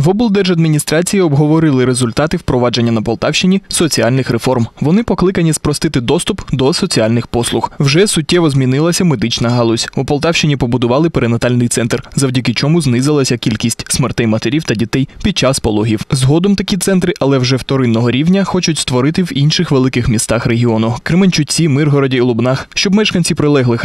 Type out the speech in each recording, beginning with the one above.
В облдержадміністрації обговорили результати впровадження на Полтавщині соціальних реформ. Вони покликані спростити доступ до соціальних послуг. Вже суттєво змінилася медична галузь. У Полтавщині побудували перинатальний центр, завдяки чому знизилася кількість смертей матерів та дітей під час пологів. Згодом такі центри, але вже вторинного рівня, хочуть створити в інших великих містах регіону Кременчуці, Миргороді і Лубнах, щоб мешканці прилеглих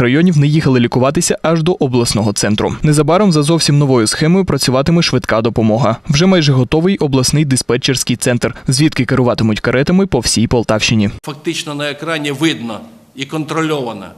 районів не їхали лікуватися аж до обласного центру. Незабаром за зовсім новою схемою працюватиме швидка допомога. Вже майже готовий обласний диспетчерський центр, звідки керуватимуть каретами по всій Полтавщині. Фактично на екрані видно і контрольовано,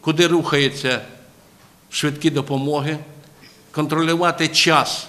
куди рухаються швидкі допомоги, контролювати час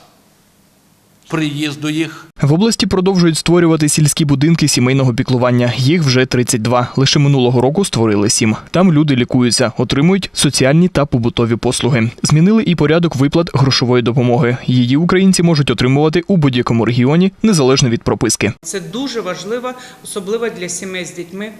приїзду їх. В області продовжують створювати сільські будинки сімейного піклування. Їх вже 32. Лише минулого року створили сім. Там люди лікуються, отримують соціальні та побутові послуги. Змінили і порядок виплат грошової допомоги. Її українці можуть отримувати у будь-якому регіоні, незалежно від прописки. Це дуже важливо, особливо для сімей з дітьми.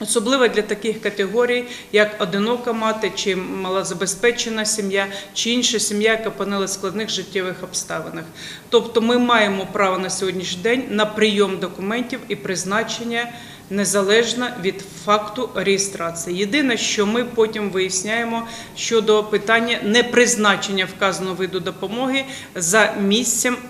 Особливо для таких категорій, як одинока мати, чи малозабезпечена сім'я, чи інша сім'я, яка опинилася в складних життєвих обставинах. Тобто ми маємо право на сьогоднішній день на прийом документів і призначення незалежно від факту реєстрації. Єдине, що ми потім виясняємо щодо питання непризначення вказаного виду допомоги за місцем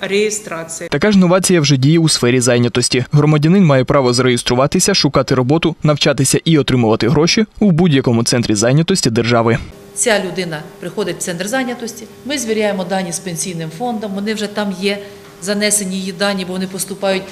реєстрації. Така ж новація вже діє у сфері зайнятості. Громадянин має право зареєструватися, шукати роботу, навчатися і отримувати гроші у будь-якому центрі зайнятості держави. Ця людина приходить в центр зайнятості. Ми звіряємо дані з пенсійним фондом. Вони вже там є занесені її дані, бо вони поступають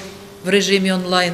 в режимі онлайн.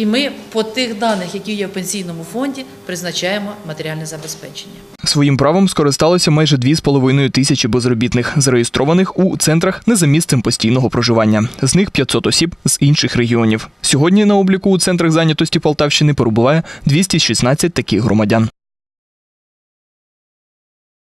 І ми по тих даних, які є в пенсійному фонді, призначаємо матеріальне забезпечення. Своїм правом скористалося майже 2,5 тисячі безробітних, зареєстрованих у центрах не за місцем постійного проживання. З них 500 осіб з інших регіонів. Сьогодні на обліку у центрах зайнятості Полтавщини перебуває 216 таких громадян.